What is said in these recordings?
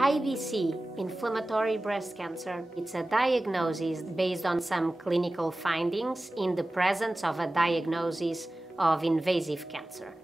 IBC, inflammatory breast cancer, it's a diagnosis based on some clinical findings in the presence of a diagnosis of invasive cancer.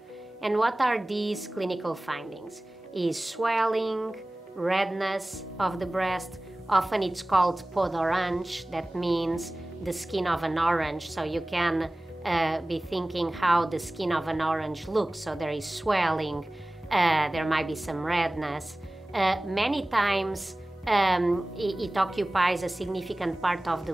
And what are these clinical findings? Is swelling, redness of the breast, often it's called peau d'orange, that means the skin of an orange, so you can uh, be thinking how the skin of an orange looks. So there is swelling, uh, there might be some redness. Uh, many times um, it, it, occupies a significant part of the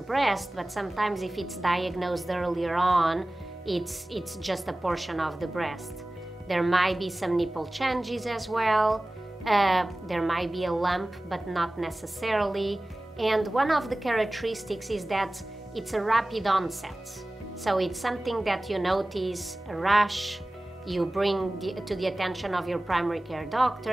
breast, but sometimes if it's diagnosed earlier on, it's, it's just a portion of the breast. There might be some nipple changes as well. Uh, there might be a lump, but not necessarily. And one of the characteristics is that it's a rapid onset. So it's something that you notice a rash, you bring the, to the attention of your primary care doctor,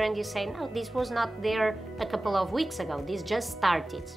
and you say, No, this was not there a couple of weeks ago, this just started.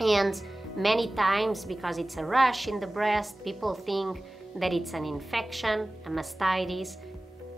And many times, because it's a rash in the breast, people think that it's an infection, a mastitis.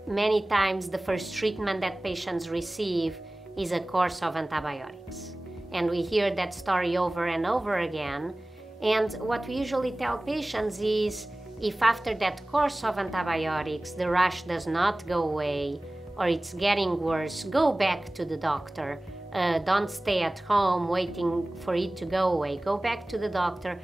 Many times, the first treatment that patients receive is a course of antibiotics. And we hear that story over and over again and what we usually tell patients is if after that course of antibiotics the rash does not go away or it's getting worse, go back to the doctor. Uh, don't stay at home waiting for it to go away. Go back to the doctor.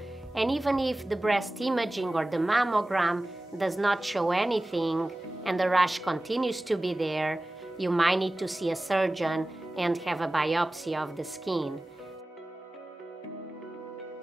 And even if the breast imaging or the mammogram does not show anything and the rash continues to be there, you might need to see a surgeon and have a biopsy of the skin.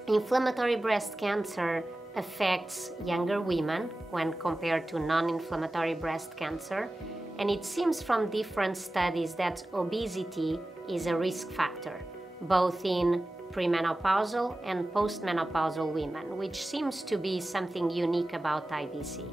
Inflammatory breast cancer affects younger women when compared to non-inflammatory breast cancer, and it seems from different studies that obesity is a risk factor, both in premenopausal and postmenopausal women, which seems to be something unique about IBC.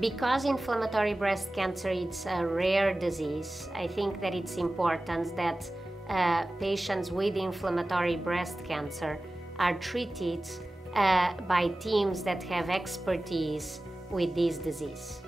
Because inflammatory breast cancer is a rare disease, I think that it's important that uh, patients with inflammatory breast cancer are treated uh, by teams that have expertise with this disease.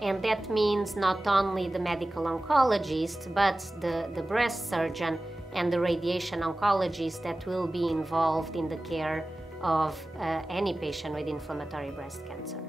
And that means not only the medical oncologist, but the, the breast surgeon and the radiation oncologist that will be involved in the care of uh, any patient with inflammatory breast cancer.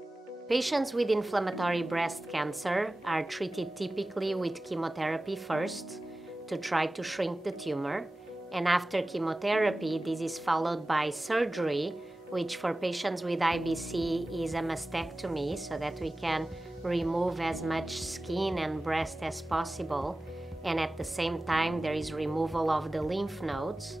Patients with inflammatory breast cancer are treated typically with chemotherapy first to try to shrink the tumor. And after chemotherapy, this is followed by surgery, which for patients with IBC is a mastectomy, so that we can remove as much skin and breast as possible. And at the same time, there is removal of the lymph nodes.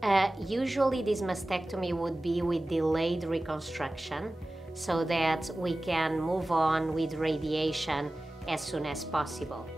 Uh, usually, this mastectomy would be with delayed reconstruction so that we can move on with radiation as soon as possible.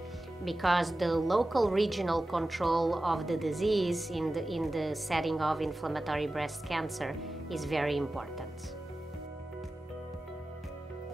Because the local regional control of the disease in the, in the setting of inflammatory breast cancer is very important.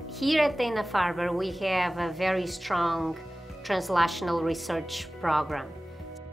Here at Dana-Farber, we have a very strong translational research program.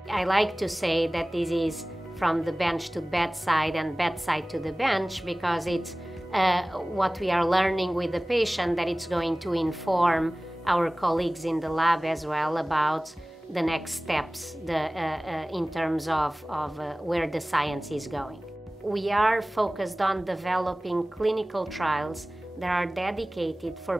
I like to say that this is from the bench to bedside and bedside to the bench because it's what we are learning with the patient that it's going to inform our colleagues in the lab as well about the next steps the, uh, uh, in terms of, of uh, where the science is going. We are focused on developing clinical trials that are dedicated for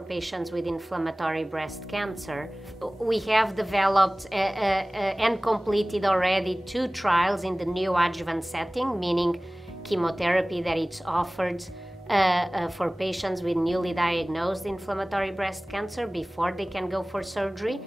patients with inflammatory breast cancer. We have developed uh, uh, and completed already two trials in the neoadjuvant setting, meaning chemotherapy that it's offered uh, uh, for patients with newly diagnosed inflammatory breast cancer before they can go for surgery.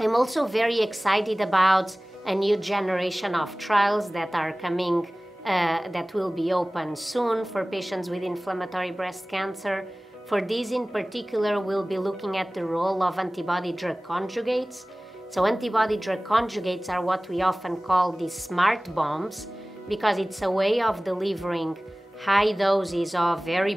I'm also very excited about a new generation of trials that are coming uh, that will be open soon for patients with inflammatory breast cancer. For these in particular, we'll be looking at the role of antibody drug conjugates. So antibody drug conjugates are what we often call the smart bombs because it's a way of delivering high doses of very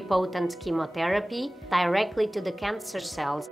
potent chemotherapy directly to the cancer cells.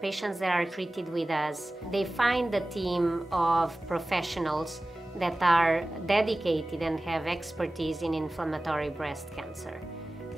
Patients that are treated with us, they find a team of professionals that are dedicated and have expertise in inflammatory breast cancer.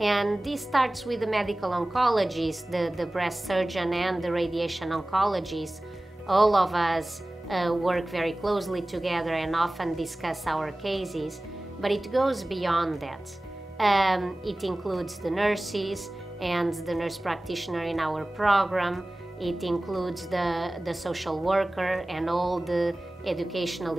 And this starts with the medical oncologist, the, the breast surgeon, and the radiation oncologist. All of us uh, work very closely together and often discuss our cases, but it goes beyond that. Um, it includes the nurses and the nurse practitioner in our program. It includes the, the social worker and all the educational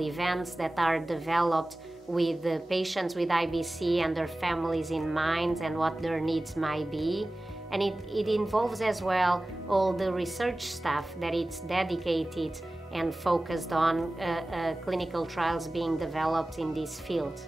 events that are developed with the patients with IBC and their families in mind and what their needs might be. And it, it involves as well all the research staff that it's dedicated and focused on uh, uh, clinical trials being developed in this field.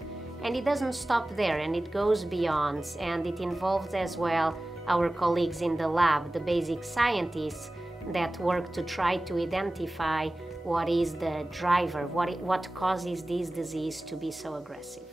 And it doesn't stop there and it goes beyond and it involves as well our colleagues in the lab, the basic scientists that work to try to identify what is the driver, what, what causes this disease to be so aggressive.